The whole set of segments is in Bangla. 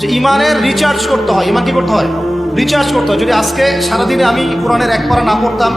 যে ইমানের রিচার্জ করতে হয়। ইমান কি করতে হয়? রিচার্জ করতে হয়। যদি আজকে সারাদিনে আমি কোরআনের এক পারা না পড়তাম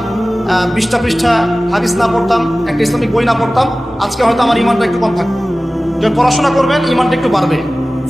বিশটা পৃষ্ঠা হাদিস না পড়তাম, একটা ইসলামিক বই না পড়তাম, আজকে হয়তো আমার ইমানটা একটু কম থাকবে। যখন পড়াশোনা করবেন, ইমানটা একটু বাড়বে।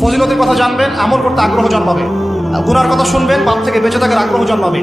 ফজিলতের কথা জানবেন, আমল করতে আগ্রহ জন্মাবে। গুনার কথা শুনবেন বাপ থেকে বেঁচে থাকার আগ্রহ জন্মাবে।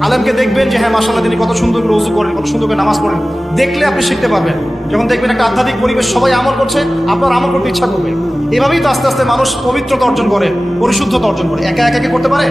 আলেমকে দেখবেন যে হ্যাঁ মাসাল্লাহ তিনি কত সুন্দর করে করেন, কত সুন্দর করে নামাজ পড়েন। দেখলে আপনি শিখতে পারবেন। যখন দেখবেন একটা আধ্যাত্মিক পরিবেশ সবাই আমল করছে, আপনার আমল করতে ইচ্ছা করবে। এভাবেই তো আস্তে আস্তে মানুষ পবিত্রতা অর্জন করে, পরিশুদ্ধতা অর্জন করে। একা একা কি করতে পারে?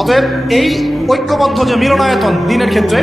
অতএব এই ঐক্যবদ্ধ যে মিলনায়তন দিনের ক্ষেত্রে,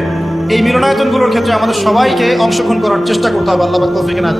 এই মিলনায়তনগুলোর ক্ষেত্রে আমাদের সবাইকে অংশগ্রহণ করার চেষ্টা করতে হবে, আল্লাহ তৌফিক না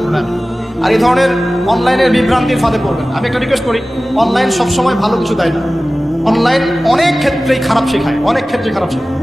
আর এই ধরনের অনলাইনের বিভ্রান্তির ফাঁদে পড়বেন। আমি একটা রিকোয়েস্ট করি, অনলাইন সবসময় ভালো কিছু দেয় না। অনলাইন অনেক ক্ষেত্রেই খারাপ শেখায়, অনেক ক্ষেত্রে খারাপ শেখায়।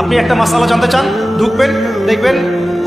আপনি একটা মাসালা জানতে চান, ঢুকবেন, দেখবেন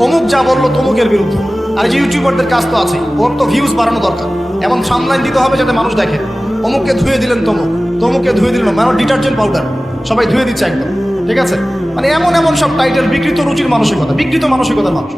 অমুক যা বলল তমুকের বিরুদ্ধে। আর যে ইউটিউবারদের কাজ তো আছে ওর তো ভিউজ বাড়ানো দরকার। এমন সামলাইন দিতে হবে যাতে মানুষ দেখে। অমুককে ধুয়ে দিলেন তমুক, তমুককে ধুয়ে দিলেন মানে ডিটারজেন্ট পাউডার সবাই ধুয়ে দিচ্ছে একদম, ঠিক আছে? মানে এমন এমন সব টাইটেল বিকৃত রুচির মানসিকতা, বিকৃত মানসিকতার মানুষ।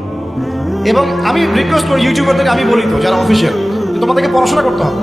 এবং আমি রিকোয়েস্ট করি ইউটিউবারদেরকে, আমি বলি তো, যারা অফিসিয়াল যে তোমাদেরকে পড়াশোনা করতে হবে।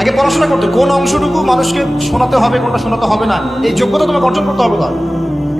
আগে পড়াশোনা করতে, কোন অংশটুকু মানুষকে শোনাতে হবে, কোনটা শোনাতে হবে না, এই যোগ্যতা তোমাকে অর্জন করতে হবে তো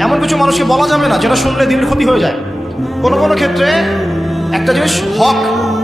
এমন কিছু মানুষকে বলা যাবে না, যেটা শুনলে দিনের ক্ষতি হয়ে যায়। কোনো কোনো ক্ষেত্রে একটা জিনিস হক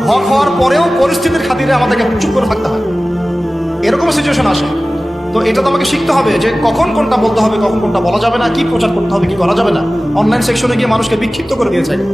হক হওয়ার পরেও পরিস্থিতির খাতিরে আমাদেরকে চুপ করে থাকতে হয়। এরকম সিচুয়েশন আসে। তো এটা তো আমাকে শিখতে হবে যে কখন কোনটা বলতে হবে, কখন কোনটা বলা যাবে না, কি প্রচার করতে হবে, কি করা যাবে না। অনলাইন সেকশনে গিয়ে মানুষকে বিক্ষিপ্ত করে দিয়ে দিয়েছে।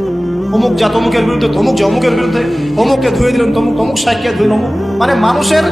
অমুক যা, তমুকের বিরুদ্ধে তমুক যা, অমুকের বিরুদ্ধে অমুককে ধুয়ে দিলেন, তমুক তমুক সাইককে ধুয়ে অমুক। মানে মানুষের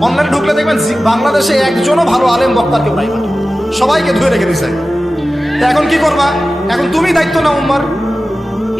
অনলাইনে ঢুকলে দেখবেন বাংলাদেশে একজনও ভালো আলেম বক্তার কেউ নাই। সবাইকে ধুয়ে রেখে দিয়েছে। এখন কি করবা? এখন তুমি দায়িত্ব নাও, উম্মার।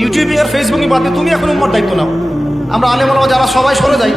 ইউটিউবে আর ফেসবুকে বাদ তুমি এখন উম্মার দায়িত্ব নাও। আমরা আলেম ওলামা যারা সবাই সরে যাই,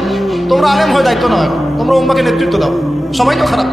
তোমরা আলেম হয়ে দায়িত্ব নাও এখন। তোমরা উম্মাকে নেতৃত্ব দাও। সবাই তো খারাপ।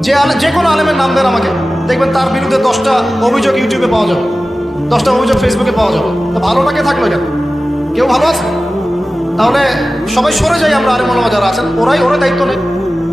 যে যে কোনো আলেমের নাম দেন আমাকে। দেখবেন তার বিরুদ্ধে দশটা অভিযোগ ইউটিউবে পাওয়া যাবে। দশটা অভিযোগ ফেসবুকে পাওয়া যাবে। তো ভালোটাকে থাকল কেন? কেউ ভালো আছে? তাহলে সবাই সরে যাই আমরা আলেম ওলামা যারা আছেন। ওরাই ওরাই দায়িত্ব নেই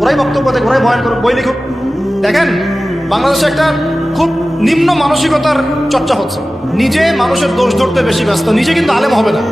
ওরাই বক্তব্য দেয় ওরাই বয়ান করে বই লিখুক। দেখেন, বাংলাদেশে একটা খুব নিম্ন মানসিকতার চর্চা হচ্ছে। নিজে মানুষের দোষ ধরতে বেশি ব্যস্ত। নিজে কিন্তু আলেম হবে না।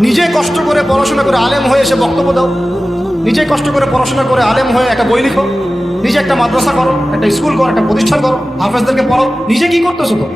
নিজে কষ্ট করে পড়াশোনা করে আলেম হয়ে এসে বক্তব্য দাও। নিজে কষ্ট করে পড়াশোনা করে আলেম হয়ে একটা বই লিখো। নিজে একটা মাদ্রাসা করো, একটা স্কুল করো, একটা প্রতিষ্ঠান করো, হাফেজদেরকে পড়াও। নিজে কি করতেছো তো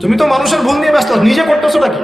তুমি তো মানুষের ভুল নিয়ে ব্যস্ত, নিজে করতেছো নাকি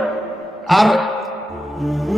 আর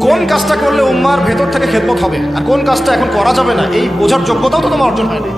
কোন কাজটা করলে উম্মার ভেতর থেকে খেদমত হবে? আর কোন কাজটা এখন করা যাবে না? এই বোঝার যোগ্যতাও তো তোমার অর্জন হয়নি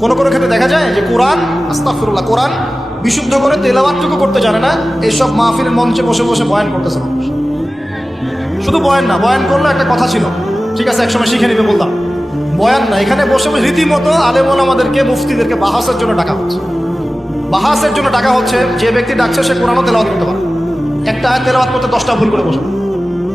কোনো কোনো ক্ষেত্রে দেখা যায় যে কোরআন আস্তাফিরুল্লাহ কোরআন বিশুদ্ধ করে তেলাওয়াতটুকু করতে জানে না এইসব মাহফিলের মঞ্চে বসে বসে বয়ান করতেছে মানুষ। শুধু বয়ান না, বয়ান করলে একটা কথা ছিল। ঠিক আছে, একসময় শিখে নিবে বললাম। বয়ান না, এখানে বসে বসে রীতিমতো আলেমন আমাদেরকে, মুফতিদেরকে বাহাসের জন্য ডাকা হচ্ছে। বাহাসের জন্য ডাকা হচ্ছে, যে ব্যক্তি ডাকছে, সে কোরআনও তেলাওয়াত করতে পারে একটা আয়াত তেলাওয়াত করতে দশটা ভুল করে বসে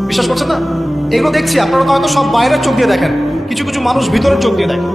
বিশ্বাস করছেন না? এগুলো দেখছি, আপনারা তো হয়তো সব বাইরের চোখ দিয়ে দেখেন। কিছু কিছু মানুষ ভিতরের চোখ দিয়ে দেখেন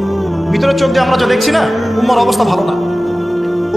ভিতরের চোখ দিয়ে আমরা যা দেখছি না, উম্মার অবস্থা ভালো না।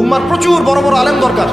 উম্মার প্রচুর বড় বড় আলেম দরকার,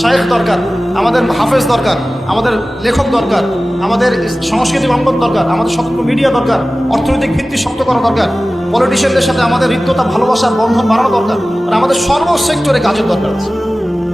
শায়েখ দরকার, আমাদের হাফেজ দরকার, আমাদের লেখক দরকার, আমাদের সংস্কৃতি অঙ্গন দরকার, আমাদের স্বতন্ত্র মিডিয়া দরকার, অর্থনৈতিক ভিত্তি শক্ত করা দরকার পলিটিশিয়ানদের সাথে আমাদের হৃদ্যতা ভালোবাসার বন্ধন বাড়ানো দরকার, আর আমাদের সর্ব সেক্টরে কাজের দরকার আছে।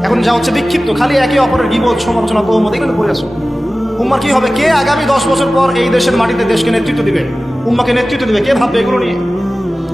এখন যা হচ্ছে বিক্ষিপ্ত, খালি একে অপরের বিবোধ সমালোচনা তহমত এগুলো করে আসো উম্মার কি হবে? কে আগামী দশ বছর পর এই দেশের মাটিতে দেশকে নেতৃত্ব দিবে? উম্মাকে নেতৃত্ব দিবে? কে ভাববে এগুলো নিয়ে?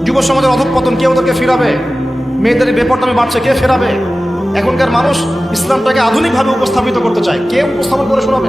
যুব সমাজের অধঃপতন কে ওদেরকে ফিরাবে? মেয়েদের বেপরদামে বাড়ছে, কে ফেরাবে? এখনকার মানুষ ইসলামটাকে আধুনিকভাবে উপস্থাপিত করতে চায়। কে উপস্থাপন করে শোনাবে?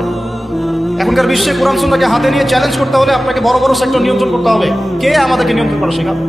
এখনকার বিশ্বে কোরআন সুন্নাকে হাতে নিয়ে চ্যালেঞ্জ করতে হলে আপনাকে বড় বড় সেক্টর নিয়ন্ত্রণ করতে হবে। কে আমাদেরকে নিয়ন্ত্রণ করা শেখাবে?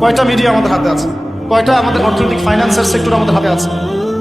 কয়টা মিডিয়া আমাদের হাতে আছে? কয়টা আমাদের অর্থনৈতিক ফাইন্যান্সের সেক্টর আমাদের হাতে আছে?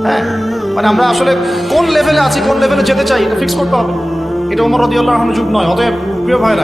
হ্যাঁ? মানে আমরা আসলে কোন লেভেলে আছি, কোন লেভেলে যেতে চাই, এটা ফিক্স করতে হবে। এটা ওমর রদি আল্লাহ যুগ নয়। অতএব প্রিয় ভাইরা,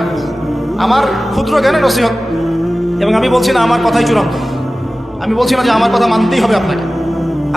আমার ক্ষুদ্র জ্ঞানের নসিহত এবং আমি বলছি না আমার কথাই চূড়ান্ত। আমি বলছি না যে আমার কথা মানতেই হবে আপনাকে।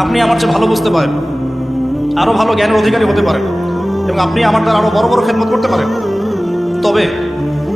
আপনি আমার চেয়ে ভালো বুঝতে পারেন। আরও ভালো জ্ঞানের অধিকারী হতে পারেন। এবং আপনি আমার দ্বারা আরও বড় বড় খেদমত করতে পারেন। তবে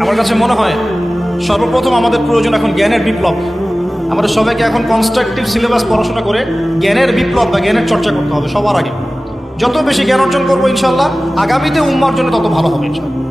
আমার কাছে মনে হয়, সর্বপ্রথম আমাদের প্রয়োজন এখন জ্ঞানের বিপ্লব। আমাদের সবাইকে এখন কনস্ট্রাকটিভ সিলেবাস পড়াশোনা করে জ্ঞানের বিপ্লব বা জ্ঞানের চর্চা করতে হবে সবার আগে। যত বেশি জ্ঞান অর্জন করব ইনশাল্লাহ আগামীতে উম্মার জন্য তত ভালো হবে ইনশাল্লাহ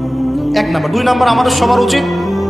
এক নাম্বার। দুই নাম্বার, আমাদের সবার উচিত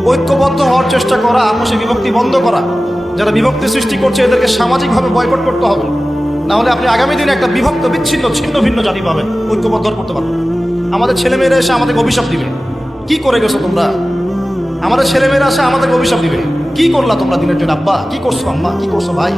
ঐক্যবদ্ধ হওয়ার চেষ্টা করা আপসে বিভক্তি বন্ধ করা। যারা বিভক্তি সৃষ্টি করছে, এদেরকে সামাজিকভাবে বয়কট করতে হবে। না হলে আপনি আগামী দিনে একটা বিভক্ত, বিচ্ছিন্ন, ছিন্ন, ভিন্ন জাতি পাবেন। ঐক্যবদ্ধ করতে পারবেন আমাদের ছেলেমেয়েরা এসে আমাদেরকে অভিশাপ দিবে। কি করে গেছো তোমরা? আমাদের ছেলেমেয়েরা এসে আমাদেরকে অভিশাপ দিবে। কি করলা তোমরা দিনের জন্য আব্বা, কি করছ আম্মা? কি করছ ভাই?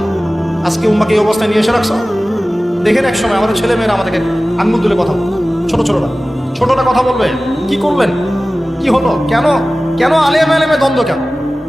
আজকে উম্মাকে এই অবস্থায় নিয়ে এসে রাখছো? দেখেন এক সময় আমাদের ছেলে মেয়েরা আমাদেরকে আঙ্গুল তুলে কথা বলবে ছোট, ছোটরা। ছোটরা কথা বলবে, কি করলেন? কি হলো? কেন? কেন আলেমে আলেমে দ্বন্দ্ব কেন?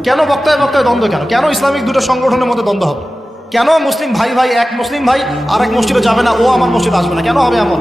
কেন বক্তায় বক্তায় দ্বন্দ্ব কেন? কেন ইসলামিক দুটো সংগঠনের মধ্যে দ্বন্দ্ব হবে? কেন মুসলিম ভাই ভাই এক মুসলিম ভাই আর এক মসজিদে যাবে না? ও আমার মসজিদে আসবে না। কেন হবে এমন?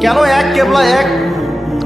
কেন এক কেবলা, এক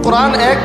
কোরআন, এক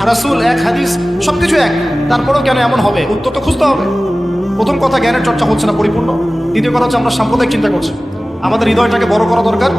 হারাসুল এক হাদিস সব কিছু এক? তারপরেও কেন এমন হবে? উত্তর তো খুঁজতে হবে। প্রথম কথা, জ্ঞানের চর্চা হচ্ছে না, পরিপূর্ণ। দ্বিতীয় কথা হচ্ছে, আমরা সাম্প্রদায়িক চিন্তা করছি। আমাদের হৃদয়টাকে বড় করা দরকার।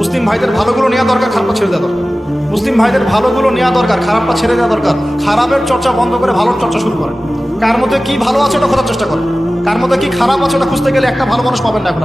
মুসলিম ভাইদের ভালোগুলো নেওয়া দরকার, খারাপটা ছেড়ে দেওয়া দরকার। মুসলিম ভাইদের ভালোগুলো নেওয়া দরকার, খারাপটা ছেড়ে দেওয়া দরকার। খারাপের চর্চা বন্ধ করে ভালোর চর্চা শুরু করে কার মধ্যে কি ভালো আছে ওটা খোঁজার চেষ্টা করে। কার মধ্যে কি খারাপ আছে ওটা খুঁজতে গেলে একটা ভালো মানুষ পাবেন না এখন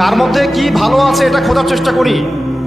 কার মধ্যে কি ভালো আছে এটা খোঁজার চেষ্টা করি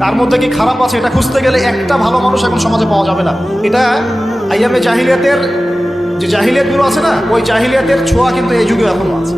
কার মধ্যে কি খারাপ আছে এটা খুঁজতে গেলে একটা ভালো মানুষ এখন সমাজে পাওয়া যাবে না। এটা আইয়ামে জাহিলিয়াতের যে জাহিলিয়াতগুলো আছে না, ওই জাহিলিয়াতের ছোঁয়া কিন্তু এই যুগে এখনও আছে।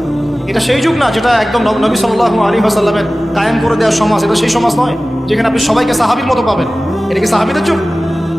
এটা সেই যুগ না, যেটা একদম নবী সাল্লাহ আলী আসাল্লামের কায়েম করে দেওয়ার সমাজ, এটা সেই সমাজ নয়, যেখানে আপনি সবাইকে সাহাবির মতো পাবেন। এটা কি সাহাবিদের যুগ?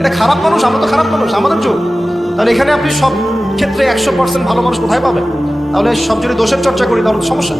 এটা খারাপ মানুষ, আমরা তো খারাপ মানুষ, আমাদের যুগ। তাহলে এখানে আপনি সব ক্ষেত্রে একশো পার্সেন্ট ভালো মানুষ কোথায় পাবে? তাহলে সব যদি দোষের চর্চা করি, তাহলে সমস্যা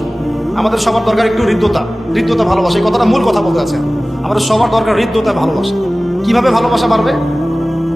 আমাদের সবার দরকার একটু হৃদ্যতা। হৃদ্যতা ভালোবাসা, এই কথাটা মূল কথা বলতে আছে। আমাদের সবার দরকার হৃদ্যতা, ভালোবাসা। কীভাবে ভালোবাসা বাড়বে?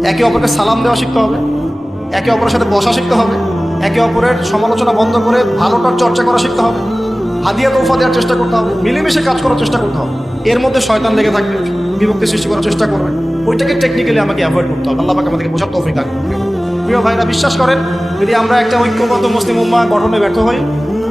একে অপরকে সালাম দেওয়া শিখতে হবে। একে অপরের সাথে বসা শিখতে হবে। একে অপরের সমালোচনা বন্ধ করে ভালোটার চর্চা করা শিখতে হবে। হাদিয়া তোফা দেওয়ার চেষ্টা করতে হবে। মিলেমিশে কাজ করার চেষ্টা করতে হবে। এর মধ্যে শয়তান লেগে থাকবে। বিভক্তি সৃষ্টি করার চেষ্টা করবে। ওইটাকে টেকনিক্যালি আমাকে অ্যাভয়েড করতে হবে। আল্লাহ আমাদেরকে বোঝার তৌফিক করুন। প্রিয় ভাইরা, বিশ্বাস করেন, যদি আমরা একটা ঐক্যবদ্ধ মুসলিম উম্মা গঠনে ব্যর্থ হই,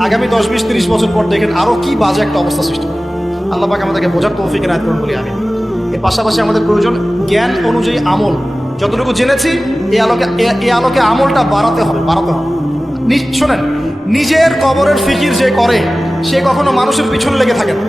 আগামী দশ, বিশ, তিরিশ বছর পর দেখেন আরও কি বাজে একটা অবস্থা সৃষ্টি হবে। আল্লাহ আমাদেরকে বোঝার তৌফিক এনায়ত করুন বলি আমি এর পাশাপাশি আমাদের প্রয়োজন জ্ঞান অনুযায়ী আমল। যতটুকু জেনেছি এই আলোকে এই আলোকে আমলটা বাড়াতে হবে বাড়াতে হবে। শোনেন, নিজের কবরের ফিকির যে করে, সে কখনো মানুষের পিছনে লেগে থাকে না।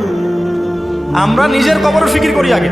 আমরা নিজের কবরের ফিকির করি আগে।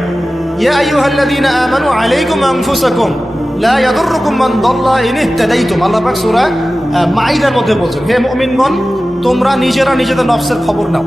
ইয়া আইয়ুহাল্লাযীনা আমানু আলাইকুম আনফুসাকুম। লা ইয়াদুররুকুম মান দাল্লা ইন ইহতাদাইতুম। আল্লাহ পাক সূরা মাইদার মধ্যে বলছেন, হে মুমিনগণ, তোমরা নিজেরা নিজেদের নফসের খবর নাও।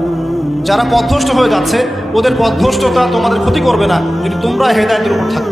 যারা পথভ্রষ্ট হয়ে যাচ্ছে, ওদের পথভ্রষ্টতা তোমাদের ক্ষতি করবে না, যদি তোমরা হেদায়েতের উপর থাকো।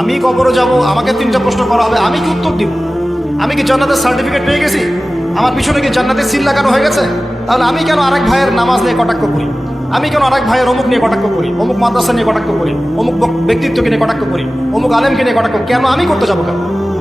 আমি কবরে যাব, আমাকে তিনটা প্রশ্ন করা হবে, আমি কি উত্তর দিব? আমি কি জান্নাতের সার্টিফিকেট পেয়ে গেছি? আমার পিছনে কি জান্নাতের সিল লাগানো হয়ে গেছে? তাহলে আমি কেন আরেক ভাইয়ের নামাজ নিয়ে কটাক্ষ করি? আমি কেন আরেক ভাইয়ের অমুক নিয়ে কটাক্ষ করি? অমুক মাদ্রাসা নিয়ে কটাক্ষ করি? অমুক ব্যক্তিত্বকে নিয়ে কটাক্ষ করি? অমুক আলেমকে নিয়ে কটাক্ষ কেন আমি করতে যাব কেন?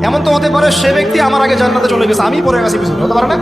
এমন তো হতে পারে সে ব্যক্তি আমার আগে জান্নাতে চলে গেছে আমি পরে গেছি পিছনে। হতে পারে না?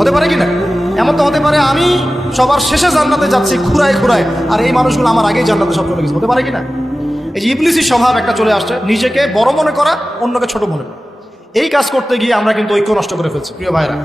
হতে পারে কি না? এমন তো হতে পারে আমি সবার শেষে জান্নাতে যাচ্ছি, খুঁড়ায় খুঁড়ায়, আর এই মানুষগুলো আমার আগেই জান্নাতে সব চলে গেছে। হতে পারে কি না? এই যে ইবলিসি স্বভাব একটা চলে আসছে, নিজেকে বড় মনে করা, অন্যকে ছোট মনে করা। এই কাজ করতে গিয়ে আমরা কিন্তু ঐক্য নষ্ট করে ফেলছি। প্রিয় ভাইরা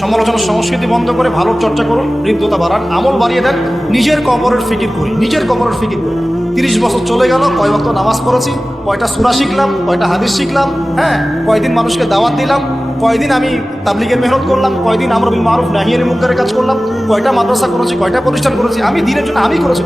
সমালোচনার সংস্কৃতি বন্ধ করে ভালো চর্চা করুন, হৃদ্যতা বাড়ান, আমল বাড়িয়ে দেন, নিজের কবরের ফিকির করি, নিজের কবরের ফিকির করি। তিরিশ বছর চলে গেল, কয় বক্ত নামাজ পড়েছি, কয়টা সুরা শিখলাম, কয়টা হাদিস শিখলাম হ্যাঁ কয়দিন মানুষকে দাওয়াত দিলাম, কয়দিন আমি তাবলিগের মেহনত করলাম, কয়দিন আমরা মারুফ নাহিয়ানি মুনকারের কাজ করলাম, কয়টা মাদ্রাসা করেছি, কয়টা প্রতিষ্ঠান করেছি, আমি দিনের জন্য আমি করেছি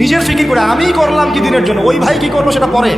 নিজের ফিকির করে আমি করলাম কি দিনের জন্য, ওই ভাই কি করল সেটা পরে।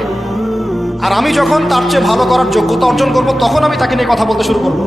আর আমি যখন তার চেয়ে ভালো করার যোগ্যতা অর্জন করব, তখন আমি তাকে নিয়ে কথা বলতে শুরু করব।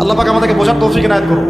আল্লাহ পাকে আমাদেরকে বোঝার তৌফিক নায়ক করব